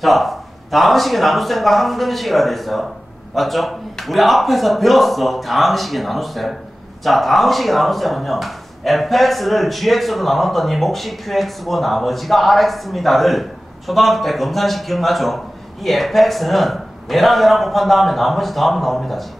자, 다항식의 나눗셈과 항등식이라 돼 있어요. 맞죠? 우리 앞에서 배웠어. 다항식의 나눗셈. 자, 다항식의 나눗셈은요. fx를 gx로 나눴더니 몫이 qx고 나머지가 rx입니다를 초등학교 때 검산식 기억나죠? 이 fx는 얘랑 얘랑 곱한 다음에 나머지 더하면 나옵니다. 지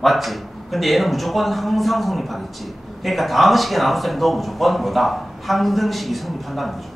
맞지? 근데 얘는 무조건 항상 성립하겠지. 그러니까 다항식의 나눗셈도 무조건 뭐다? 항등식이 성립한다는 거죠.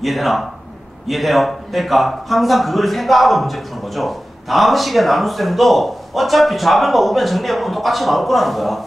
이해되나? 이해돼요? 그러니까 항상 그걸 생각하고 문제 푸는 거죠. 다항식의 나눗셈도 어차피 좌변과 우변 정리해보면 똑같이 나올 거라는 거야.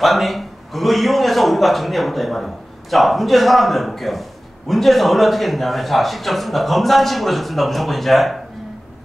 맞니? 그거 이용해서 우리가 정리해본다 이 말이야. 자, 문제 사람들 해볼게요. 문제에서 원래 어떻게 됐냐면 자, 식 적습니다. 검산식으로 적습니다. 무조건 이제.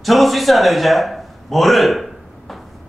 적을 수 있어야 돼요, 이제. 뭐를?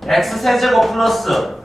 x세제곱 플러스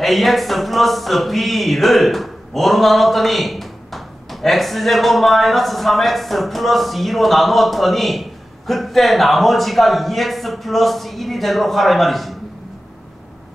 ax 플러스 b를 뭐로 나눴더니 x제곱 마이너스 3x 플러스 2로 나누었더니 그때 나머지가 2x 플러스 1이 되도록 하라 이 말이지.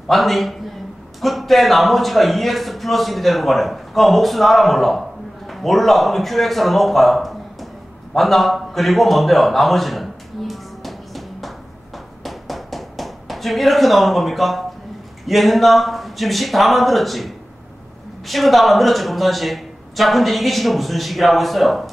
맞니? 네. 그때 나머지가 2x 플러스 1이 되도록 하래. 그럼 몫은 알아 몰라? 몰라요. 몰라. 그러면 qx로 넣을까요? 네. 맞나? 그리고 뭔데요? 나머지는? 플러스 지금 이렇게 나오는 겁니까? 네. 이해했나? 지금 식 다 만들었지? 식은 다 만들었지, 검산식? 자, 근데 이게 지금 무슨 식이라고 했어요?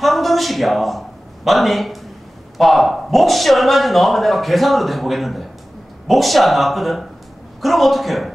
항등식이야. 맞니? 봐, 몫이 얼마인지 나오면 내가 계산으로도 해보겠는데. 몫이 안 나왔거든? 그럼 어떻게 해요?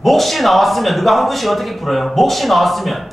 몫이 나왔으면, 너가 항등식 어떻게 풀어요? 몫이 나왔으면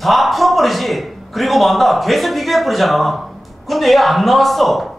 다 풀어버리지. 그리고 뭐한다? 계속 비교해버리잖아. 근데 얘 안 나왔어.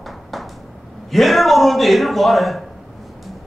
얘를 모르는데 얘를 구하래.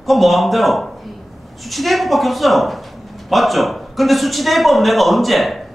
그럼 뭐 하면 돼요? 네. 수치 대입법밖에 없어요. 맞죠? 근데 수치 대입법은 내가 언제?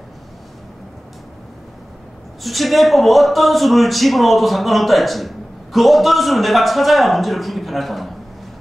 수치 대입법은 어떤 수를 집어넣어도 상관없다 했지. 그 어떤 수를 내가 찾아야 문제를 풀기 편할 거 아니야.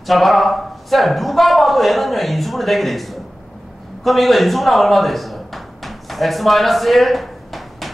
자 봐라. 쌤 누가 봐도 얘는요 인수분해 되게 돼 있어요. 그럼 이거 인수분해하면 얼마 돼 있어요? x-1,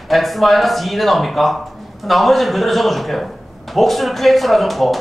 x-2이 나옵니까? 나머지는 그대로 적어줄게요. 몫을 qx라 적고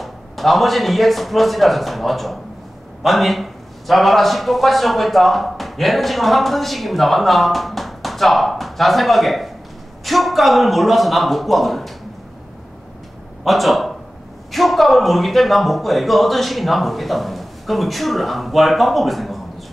나머지는 2x 플러스 1이라 적어요. 맞죠? 맞니? 자 봐라 식 똑같이 적고 있다 얘는 지금 항등식입니다. 맞나? 자, 자 생각해. Q값을 몰라서 난 못 구하거든. 맞죠? Q값을 모르기 때문에 난 못 구해. 이거 어떤 식인지 난 모르겠단 말이야. 그러면 Q를 안 구할 방법을 생각하면 되죠.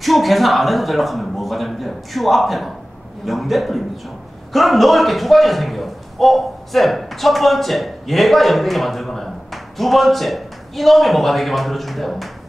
Q 계산 안 해도 되려고 하면 뭐가 돼요? Q 앞에가 0대 뿌리면 되죠. 그럼 넣을 게 두 가지가 생겨요 어? 쌤, 첫 번째 얘가 0되게 만들거나요? 두 번째 이놈이 뭐가 되게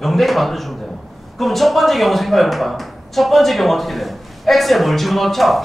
0되게 만들어주면 돼요 그럼 첫 번째 경우 생각해볼까요? 첫 번째 경우 어떻게 돼요? x에 뭘 집어넣자?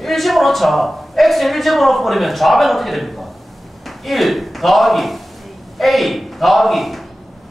1 집어넣자 x에 1 집어넣어버리면 좌변 어떻게 됩니까? 1 더하기 a 더하기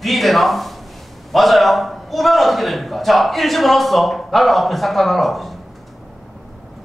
b 되나? 맞아요? 우변 어떻게 됩니까? 자, 1 집어넣었어 날라가면 싹 다 날라가지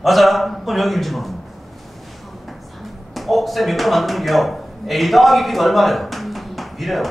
맞아요? 그럼 여기 1 집어넣으면 어? 쌤 이거 만드는 게요 a 더하기 b가 얼마래요? 이래요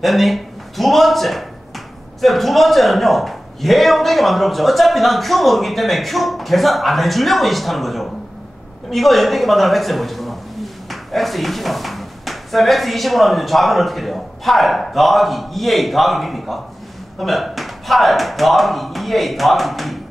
됐니? 두 번째 쌤 두 번째는요 얘 영되게 만들어보자 어차피 난 Q 모르기 때문에 Q 계산 안 해주려고 인식하는 거죠 그럼 이거 영되게 만들면 X에 뭐 집어넣어? X에 20원 쌤 X 20원 하면 좌변은 어떻게 돼요? 8 더하기 2A 더하기 B입니까? 그러면 8 더하기 2A 더하기 B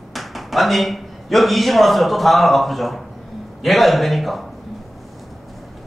맞니? 여기 20원 왔으면 또다 날아가 풀죠 얘가 0되니까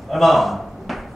얼마나?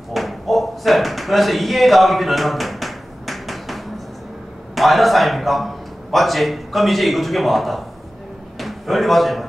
오. 어? 쌤 그래서 2A 더하기 B는 얼마인데? 마이너스 아닙니까? 맞지? 그럼 이제 이거 두 개 모았다. 맞아요, 맞아요.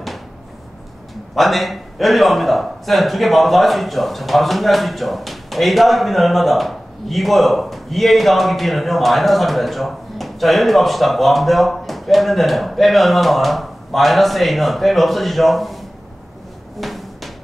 맞네? 열리 합니다. 쌤, 두 개 바로 더할수 있죠? 자, 바로 정리할 수 있죠? A 더하기 B는 얼마다? 2고요. 2A 더하기 B는요, 마이너스 3이라 했죠? 자, 열리 합시다. 뭐 하면 돼요? 빼면 되네요. 빼면 얼마 나와요? 마이너스 A는 빼면 없어지죠?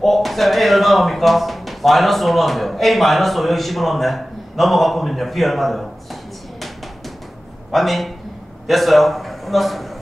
어, 쌤, A 얼마 나옵니까? 마이너스 5 나오면 돼요. A 마이너스 5 여기 10을 넣네. 넘어가 보면요, B 얼마 돼요? 맞니? 됐어요? 끝났습니다.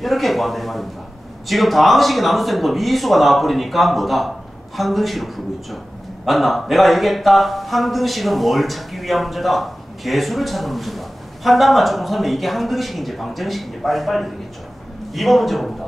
이렇게 구한다 이 말입니다. 지금 다항식의 나눗셈도 미수가 나와버리니까 뭐다? 항등식으로 풀고 있죠. 맞나? 내가 얘기했다. 항등식은 뭘 찾기 위한 문제다? 개수를 찾는 문제다. 판단만 조금 서면 이게 항등식인지 방정식인지 빨리빨리 되겠죠. 2번 문제 봅니다.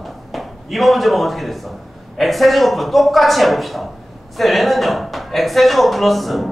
2번 문제 보면 어떻게 됐어? x제곱 똑같이 해봅시다. 쌤 얘는요. x제곱 플러스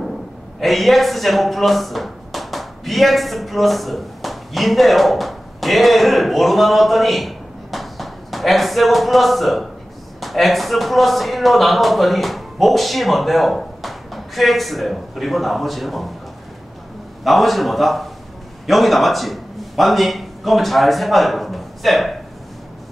ax제곱 플러스 bx 플러스 2인데요. 얘를 뭐로 나누었더니 x제곱 플러스 x 플러스 1로 나누었더니 몫이 뭔데요? QX래요. 그리고 나머지는 뭡니까? 나머지는 뭐다? 0이 남았지? 맞니? 그러면 잘 생각해보는 쌤,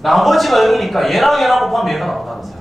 나머지가 0이니까 얘랑 얘랑 곱하면 얘가 나온다면서요.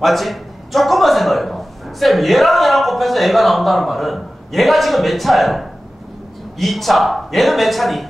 맞지? 조금만 생각해봐. 쌤, 얘랑 얘랑 곱해서 얘가 나온다는 말은 얘가 지금 몇 차예요? 2차. 얘는 몇 차니?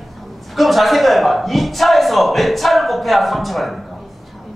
그럼 잘 생각해봐. 2차에서 몇 차를 곱해야 3차가 됩니까?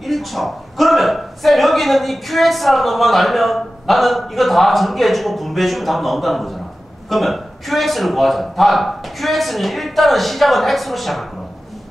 1차. 그러면 쌤 여기는 이 QX라는 것만 알면 나는 이거 다 전개해주고 분배해주면 답 나온다는 거잖아. 그러면 QX를 구하자. 단 QX는 일단은 시작은 X로 시작할 거야.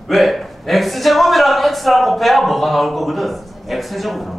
왜? X제곱이랑 X랑 곱해야 뭐가 나올 거거든? X제곱이 나올 거야.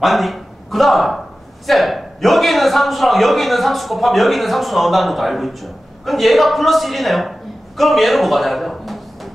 맞니? 그 다음에 쌤 여기 있는 상수랑 여기 있는 상수 곱하면 여기 있는 상수 나온다는 것도 알고 있죠. 그럼 얘가 플러스 1이네요. 그럼 얘는 뭐가 돼야 돼요?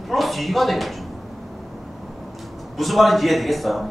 플러스 2가 되겠죠. 무슨 말인지 이해되겠어요?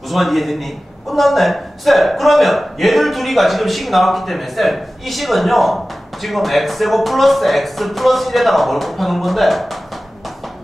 무슨 말인지 이해됐니? 끝났네. 쌤, 그러면 얘들 둘이가 지금 식 나왔기 때문에 쌤, 이 식은요, 지금 x제곱 플러스 x 플러스 1에다가 뭘 곱하는 건데,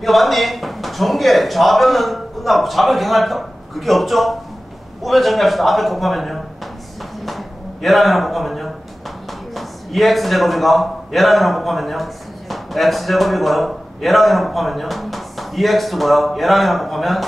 이거 맞니? 전개, 좌변은 끝나고, 좌변 계산할 편, 그게 없죠? 우변 정리합시다. 앞에 곱하면요. 얘랑 얘랑 곱하면요. 2x제곱이가 얘랑 얘랑 곱하면요. x제곱이고요. 얘랑 얘랑 곱하면요. 2x고요. 얘랑 얘랑 곱하면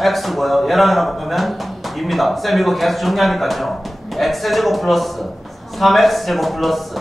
x고요. 얘랑 얘랑 곱하면 2입니다. 쌤 이거 계속 정리하니까요. x제곱 플러스 3x제곱 플러스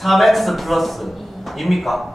3x 플러스 2입니까?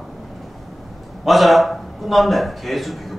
맞아요? 끝났네. 계수 비교.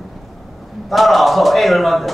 따라와서 a 얼마인데?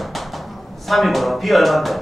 3이고요. b 얼마인데?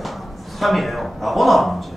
3이네요. 라고 나오는 문제예요.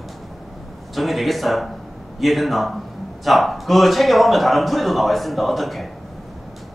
정리되겠어요? 이해됐나? 자, 그 책에 보면 다른 풀이도 나와 있습니다. 어떻게?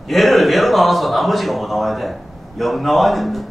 얘를 얘로 나눠서 나머지가 뭐 나와야 돼? 0 나와야 되거든.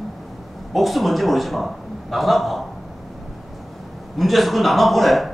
목수 뭔지 모르지만 나눠봐. 문제에서 그걸 나눠보래.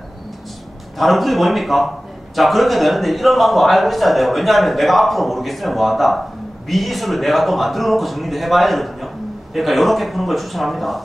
다른 풀이 보입니까? 자, 그렇게 되는데 이런 방법 알고 있어야 돼요. 왜냐하면 내가 앞으로 모르겠으면 뭐한다? 미지수를 내가 또 만들어 놓고 정리를 해봐야 되거든요. 그러니까 이렇게 푸는 걸 추천합니다.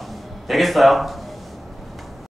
되겠어요?